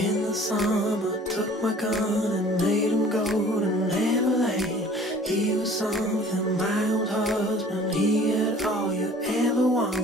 In the summer, took my gun and made him go to Neverland. He was something, my old husband. He had all you ever want.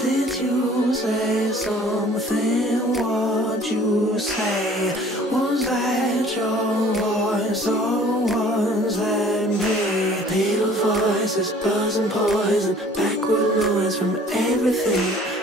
Did you say something? What you say? Was that your voice or was that me? Little voices buzzing poison, backward noise from everything.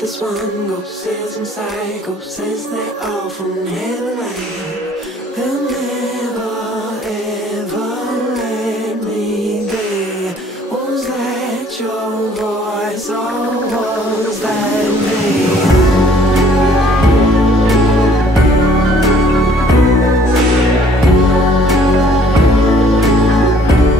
This one ghost says and psycho says they all from Neverland. They'll never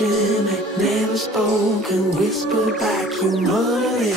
Had never spoken, whispered back you in.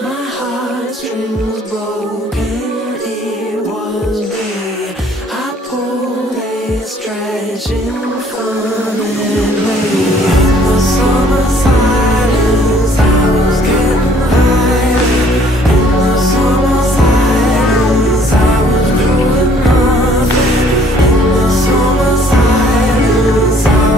My heartstring was broken, it was me. I pulled a stretch in front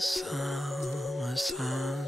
summer sun.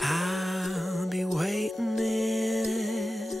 I'll be waiting in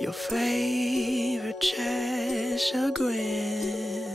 your favorite Cheshire grin.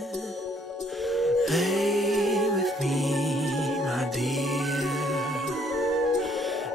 Lay with me, my dear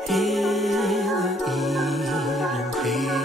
in the evening clear.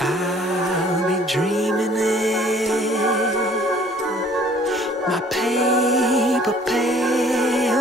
I'll be dreaming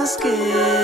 skin.